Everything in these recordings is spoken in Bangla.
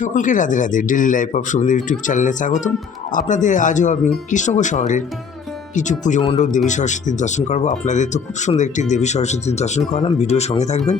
সকলকে Radhe Radhe. Daily life of Sundar YouTube চ্যানেলে স্বাগতম। আপনাদের আজও আমি কৃষ্ণনগর শহরের কিছু পুজো মণ্ডপ দেবী সরস্বতীর দর্শন করব। আপনাদের তো খুব সুন্দর একটি দেবী সরস্বতীর দর্শন করালাম। ভিডিও সঙ্গে থাকবেন।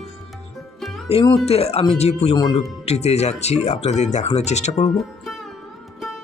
এই মুহূর্তে আমি যে পুজো মণ্ডপটিতে যাচ্ছি, আপনাদের দেখানোর চেষ্টা করব।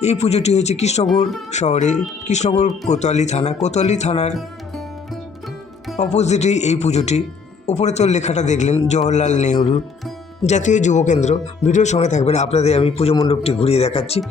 এই পুজোটি হয়েছে কৃষ্ণনগর শহরে কৃষ্ণনগর কোতোয়ালি থানা। কোতোয়ালি থানার অপোজিটেই এই পুজোটি। উপরে তো লেখাটা দেখলেন, জওহরলাল নেহরু জাতীয় যুব কেন্দ্র। ভিডিওর সঙ্গে থাকবেন আপনাদের, আমি পুজো মণ্ডপটি ঘুরিয়ে দেখাচ্ছি।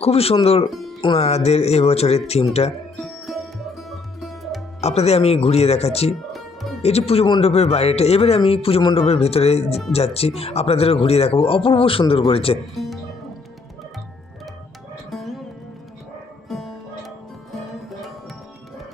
খুবই সুন্দর ওনাদের এবছরের থিমটা। আপনাদের আমি ঘুরিয়ে দেখাচ্ছি। এটি পুজো মণ্ডপের বাইরেটা। এবারে আমি পুজো মণ্ডপের ভেতরে যাচ্ছি। আপনাদেরও ঘুরিয়ে দেখাবো। অপূর্ব সুন্দর করেছে।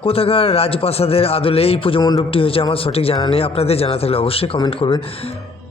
কোথাকার রাজপ্রাসাদের আদলে এই পুজো মণ্ডপটি হয়েছে আমার সঠিক জানা নেই। আপনাদের জানা থাকলে অবশ্যই কমেন্ট করবেন।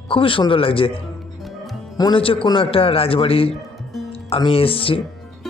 খুবই সুন্দর লাগছে। মনে হচ্ছে কোনো একটা রাজবাড়ি আমি এসছি।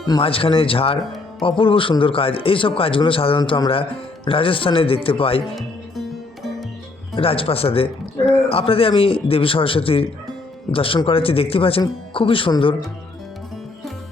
মাঝখানে ঝাড়, অপূর্ব সুন্দর কাজ। এইসব কাজগুলো সাধারণত আমরা রাজস্থানে দেখতে পাই রাজপ্রাসাদে। আপনাদের আমি দেবী সরস্বতীর দর্শন করাচ্ছি, দেখতে পাচ্ছেন, খুবই সুন্দর।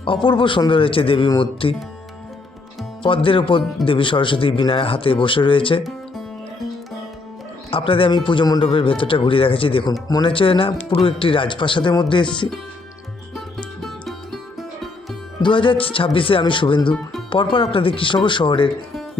অপূর্ব সুন্দর হয়েছে দেবী মূর্তি। পদ্মের ওপর দেবী সরস্বতী বিনা হাতে বসে রয়েছে। আপনাদের আমি পুজো মণ্ডপের ভেতরটা ঘুরিয়ে দেখাচ্ছি, দেখুন। মনে হচ্ছে না পুরো একটি রাজপ্রাসাদের মধ্যে এসেছি। দু হাজার ছাব্বিশে আমি শুভেন্দু, পরপর আপনাদের কৃষ্ণনগর শহরের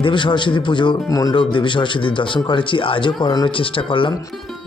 দেবী সরস্বতী পুজো মণ্ডপ দেবী সরস্বতীর দর্শন করেছি, আজও করানোর চেষ্টা করলাম।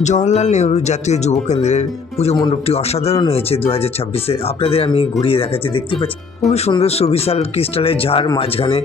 জওহরলাল নেহরু জাতীয় যুব কেন্দ্রের পুজো মণ্ডপটি অসাধারণ হয়েছে দু হাজার ছাব্বিশে। আপনাদের আমি ঘুরিয়ে দেখাচ্ছি, দেখতে পাচ্ছি। খুবই সুন্দর সুবিশাল ক্রিস্টালের ঝাড় মাঝখানে।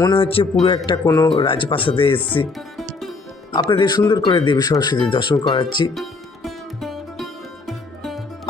মনে হচ্ছে পুরো একটা কোনো রাজপ্রাসাদে এসেছি। আপনাদের সুন্দর করে দেবী সরস্বতীর দর্শন করাচ্ছি।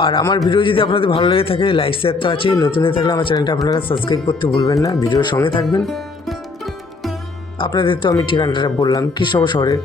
আর আমার ভিডিও যদি আপনাদের ভালো লেগে থাকে, লাইক শেয়ার তো আছে নতুন হয়ে থাকলে আমার চ্যানেলটা আপনারা সাবস্ক্রাইব করতে ভুলবেন না। ভিডিওর সঙ্গে থাকবেন। আপনাদের তো আমি ঠিকানাটা বললাম, কৃষ্ণনগর শহরের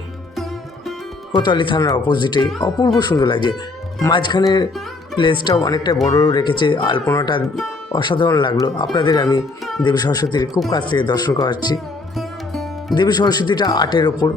কোতোয়ালি থানার অপোজিটে অপূর্ব সুন্দর লাগে। মাঝখানে প্লেসটাও অনেকটা বড় রেখেছে, আলপনাটা অসাধারণ লাগল। আপনাদের আমি দেবী সরস্বতীর খুব কাছ থেকে দর্শন করাচ্ছি। দেবী সরস্বতীটা আটের ওপর।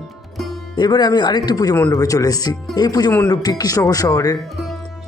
এবারে আমি আরেকটি পুজো মণ্ডপে চলে এসেছি। এই পুজো মণ্ডপটি কৃষ্ণনগর শহরের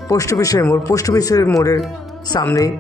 পোস্ট অফিসের মোড়। পোস্ট অফিসের মোড়ের সামনেই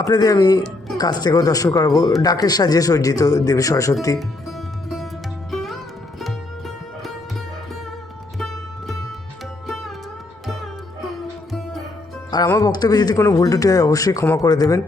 আপনাদের আমি কাছ থেকেও দর্শন করাবো। ডাকের সাহায্যে সজ্জিত দেবী সরস্বতী। আর আমার বক্তব্যে যদি কোনো ভুল টুটি হয়, অবশ্যই ক্ষমা করে দেবেন।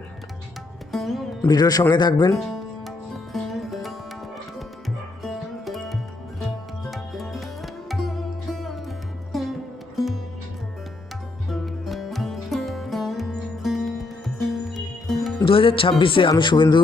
ভিডিওর সঙ্গে থাকবেন। দু হাজার ছাব্বিশে আমি শুভেন্দু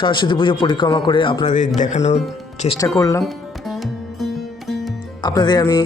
সরস্বতী পুজো পরিক্রমা করে আপনাদের দেখানোর চেষ্টা করলাম। আপনাদের আমি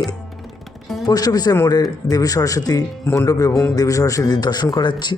পোস্ট অফিসের মোড়ের দেবী সরস্বতী মণ্ডপ এবং দেবী সরস্বতীর দর্শন করাচ্ছি।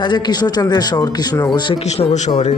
রাজা কৃষ্ণচন্দ্রের শহর কৃষ্ণনগর। সেই কৃষ্ণনগর শহরে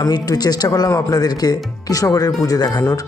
আমি একটু চেষ্টা করলাম আপনাদেরকে কৃষ্ণনগরের পুজো দেখানোর।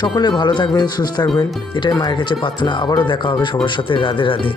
সকলে ভালো থাকবেন, সুস্থ থাকবেন। এটাই মায়ের কাছে প্রার্থনা। আবারও দেখা হবে সবার সাথে। রাধে রাধে।